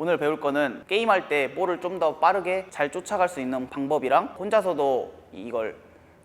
오늘 배울 거는 게임할 때 볼을 좀 더 빠르게 잘 쫓아갈 수 있는 방법이랑 혼자서도 이걸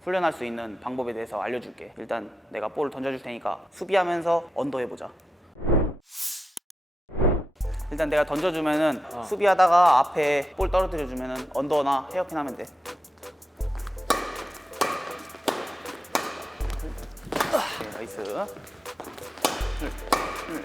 훈련할 수 있는 방법에 대해서 알려줄게. 일단 내가 볼을 던져줄 테니까 수비하면서 언더 해보자. 일단 내가 던져주면은 수비하다가 앞에 볼 떨어뜨려주면은 언더나 헤어핀 하면 돼. 오케이, 나이스. 둘, 둘,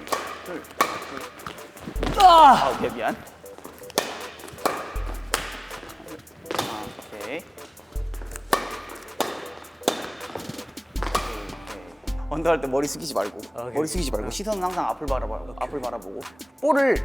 둘, 둘. 아, 오케이, 미안. 아, 오케이. 언더 할 때 머리 숙이지 말고 오케이. 머리 숙이지 말고 시선은 항상 앞을 바라보고 앞을 바라보고 볼을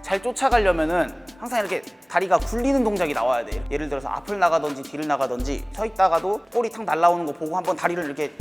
잘 쫓아가려면은 항상 이렇게 다리가 굴리는 동작이 나와야 돼. 예를 들어서 앞을 나가든지 뒤를 나가든지 서 있다가도 볼이 탁 날라오는 거 보고 한번 다리를 이렇게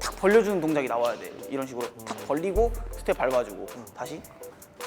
탁 벌려주는 동작이 나와야 돼. 이런 식으로 탁 벌리고 스텝 밟아주고 다시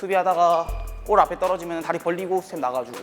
수비하다가 볼 앞에 떨어지면 다리 벌리고 스텝 나가주고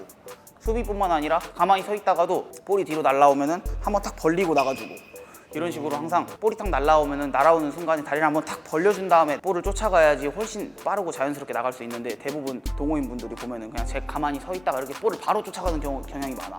수비뿐만 아니라 가만히 서 있다가도 볼이 뒤로 날라오면은 한번 탁 벌리고 나가주고 이런 식으로 항상 볼이 탁 날라오면은 날아오는 순간에 다리를 한번 탁 벌려준 다음에 볼을 쫓아가야지 훨씬 빠르고 자연스럽게 나갈 수 있는데 대부분 동호인 분들이 보면은 그냥 제 가만히 서 있다가 이렇게 볼을 바로 쫓아가는 경우 경향이 많아.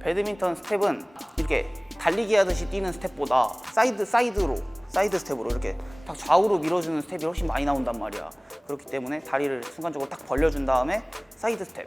배드민턴 스텝은 이렇게 달리기 하듯이 뛰는 스텝보다 사이드 사이드로 사이드 스텝으로 이렇게 딱 좌우로 밀어주는 스텝이 훨씬 많이 나온단 말이야. 그렇기 때문에 다리를 순간적으로 딱 벌려준 다음에 사이드 스텝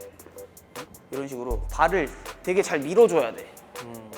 이런 식으로 발을 되게 잘 밀어줘야 돼.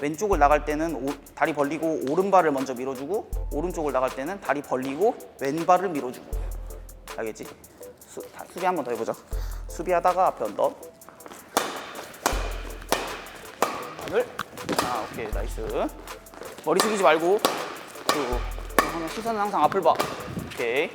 왼쪽을 나갈 때는 오- 다리 벌리고 오른발을 먼저 밀어주고 오른쪽을 나갈 때는 다리 벌리고 왼발을 밀어주고 알겠지? 수, 다- 수비 한 번 더 해보자. 수비하다가 앞에 언더. 하늘. 아 오케이 나이스. 머리 숙이지 말고 그리고 하면 시선은 항상 앞을 봐. 오케이.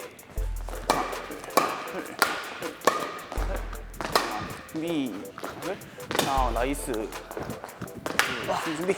하나, 둘, 준비. 아 나이스. 준비.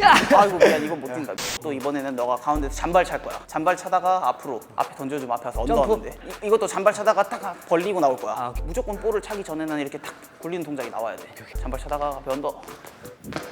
야! 아이고 미안 이건 못 뛴다. 또 이번에는 너가 가운데서 잔발 찰 거야. 잔발 차다가 앞으로 앞에 던져주면 앞에 와서 언더 점프. 하는데 이, 이것도 잔발 차다가 딱 벌리고 나올 거야. 아. 무조건 볼을 차기 전에는 이렇게 탁 굴리는 동작이 나와야 돼. 잔발 차다가 앞에 언더.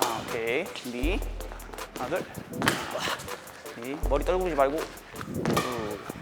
아 오케이 준비. 하나 둘. 오케이. 머리 떨구지 말고.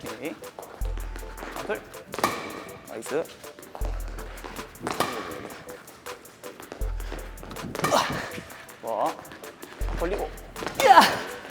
오케이. 둘. 나이스. 좋아. 벌리고.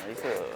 나이스.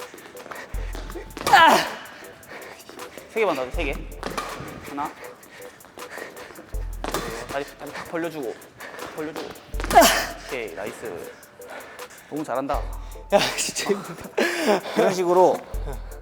세 개만 더, 세 개. 하나. 다리, 다리 탁 벌려주고. 벌려주고. 오케이, 나이스. 너무 잘한다. 야 진짜 힘들다. 이런 식으로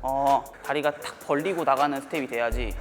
어, 다리가 탁 벌리고 나가는 스텝이 돼야지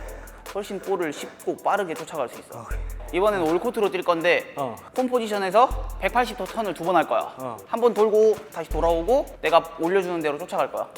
훨씬 볼을 쉽고 빠르게 쫓아갈 수 있어. 이번에는 올코트로 뛸 건데 어. 홈 포지션에서 180도 턴을 두 번 할 거야. 어. 한 번 돌고 다시 돌아오고 내가 올려주는 대로 쫓아갈 거야.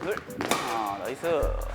둘. 아, 나이스.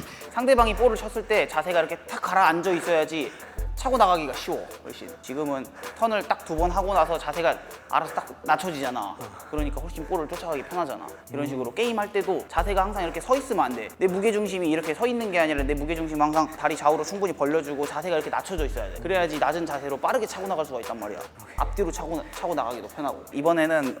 상대방이 볼을 쳤을 때 자세가 이렇게 탁 가라앉아 있어야지 차고 나가기가 쉬워 훨씬. 지금은 턴을 딱 두 번 하고 나서 자세가 알아서 딱 낮춰지잖아. 그러니까 훨씬 볼을 쫓아가기 편하잖아. 이런 식으로 게임 할 때도 자세가 항상 이렇게 서 있으면 안 돼 내 무게중심이 이렇게 서 있는 게 아니라 내 무게중심 항상 다리 좌우로 충분히 벌려주고 자세가 이렇게 낮춰져 있어야 돼. 그래야지 낮은 자세로 빠르게 차고 나갈 수가 있단 말이야. 앞뒤로 차고, 나- 차고 나가기도 편하고. 이번에는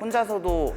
혼자서도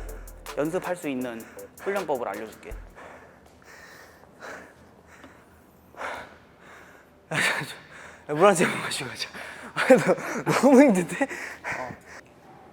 연습할 수 있는 훈련법을 알려줄게 물 한잔 마시고 가자. 너- 너무 힘든데?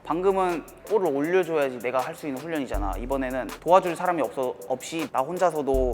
방금은 볼을 올려줘야지 내가 할 수 있는 훈련이잖아. 이번에는 도와줄 사람이 없어 없이 나 혼자서도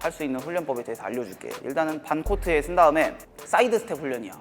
할 수 있는 훈련법에 대해서 알려줄게. 일단은 반 코트에 쓴 다음에 사이드 스텝 훈련이야.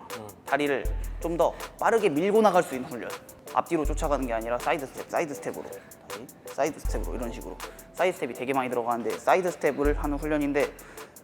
다리를 좀 더 빠르게 밀고 나갈 수 있는 훈련. 앞뒤로 쫓아가는 게 아니라 사이드 스텝, 사이드 스텝으로. 다시 사이드 스텝으로 이런 식으로. 사이드 스텝이 되게 많이 들어가는데 사이드 스텝을 하는 훈련인데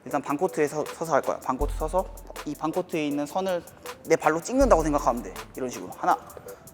일단 반 코트에 서, 서서 할 거야. 반 코트 서서 이 반 코트에 있는 선을 내 발로 찍는다고 생각하면 돼. 이런 식으로 하나,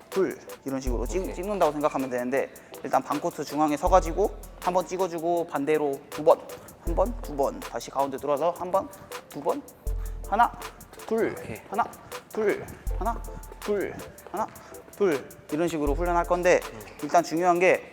둘 이런 식으로 찍, 찍는다고 생각하면 되는데 일단 반코트 중앙에 서가지고 한 번 찍어주고 반대로 두 번, 한 번, 두 번 다시 가운데 들어와서 한 번, 두 번, 하나, 둘. 하나, 둘, 하나, 둘, 하나, 둘 이런 식으로 훈련할 건데 일단 중요한 게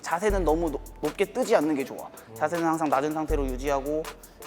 자세는 너무 높- 높게 뜨지 않는 게 좋아. 자세는 항상 낮은 상태로 유지하고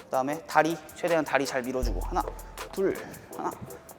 그다음에 다리 최대한 다리 잘 밀어주고 하나, 둘, 하나,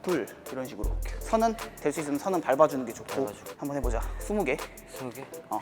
둘 이런 식으로 선은 될 수 있으면 선은 밟아주는 게 좋고 한번 해보자. 스무 개. 스무 개. 어,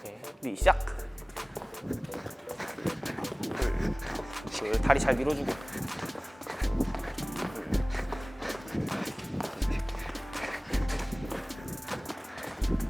오케이. 준비 시작. 둘, 둘, 다리 잘 밀어주고.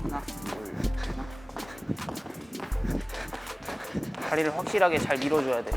하나, 둘, 하나. 다리를 확실하게 잘 밀어줘야 돼.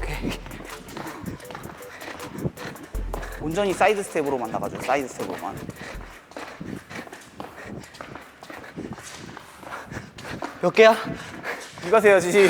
온전히 사이드 스텝으로만 나가줘. 사이드 스텝으로만. 몇 개야? 세야지.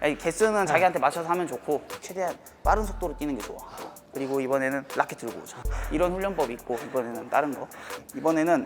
아니, 개수는 자기한테 맞춰서 하면 좋고 최대한 빠른 속도로 뛰는 게 좋아. 그리고 이번에는 라켓 들고 오자. 이런 훈련법이 있고 이번에는 다른 거. 이번에는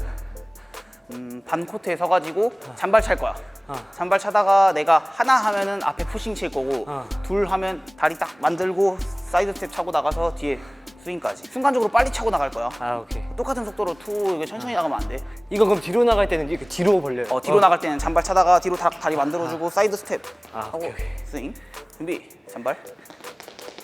음, 반 코트에 서가지고 잔발 찰 거야. 어. 잔발 차다가 내가 하나 하면은 앞에 푸싱 칠 거고 어. 둘 하면 다리 딱 만들고 사이드 스텝 차고 나가서 뒤에 스윙까지. 순간적으로 빨리 차고 나갈 거야. 아 오케이. 똑같은 속도로 투 이거 천천히 나가면 안 돼. 이거 그럼 뒤로 나갈 때는 이렇게 뒤로 벌려요. 어, 뒤로 나갈 때는 잔발 차다가 뒤로 다, 다리 만들어주고 사이드 스텝 아, 하고 오케이, 오케이. 스윙 준비 잔발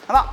하나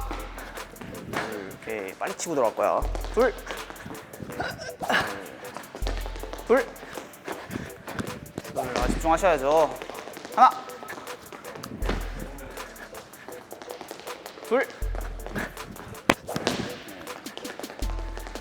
둘 오케이 빨리 치고 들어갈 거야 둘 둘, 둘. 아, 집중하셔야죠 하나 둘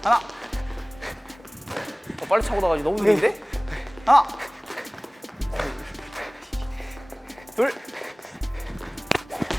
하나. 어, 빨리 차고 나가지. 너무 느린데? 하나. 둘.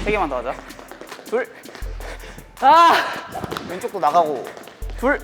세 개만 더 하자. 둘. 아! 왼쪽도 나가고. 둘.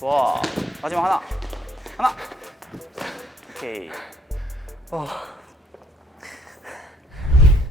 좋아. 마지막 하나. 하나. 오케이. 어.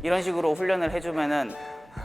이런 식으로 훈련을 해주면은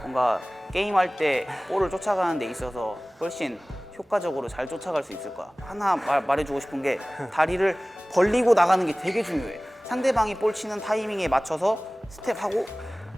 뭔가 게임할 때 볼을 쫓아가는 데 있어서 훨씬 효과적으로 잘 쫓아갈 수 있을 거야. 하나 말, 말해주고 싶은 게 다리를 벌리고 나가는 게 되게 중요해. 상대방이 볼 치는 타이밍에 맞춰서 스텝하고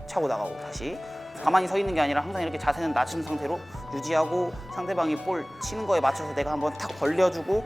차고 나가고 다시 가만히 서 있는 게 아니라 항상 이렇게 자세는 낮은 상태로 유지하고 상대방이 볼 치는 거에 맞춰서 내가 한번 탁 벌려주고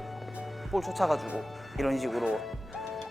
볼 쫓아가주고 이런 식으로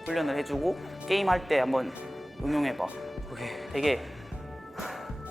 훈련을 해주고 게임할 때 한번 응용해봐. 오케이. 되게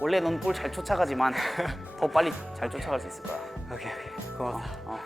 원래 넌 볼 잘 쫓아가지만 더 빨리 잘 쫓아갈 수 있을 거야. 오케이. 오케이. 고맙다. 어.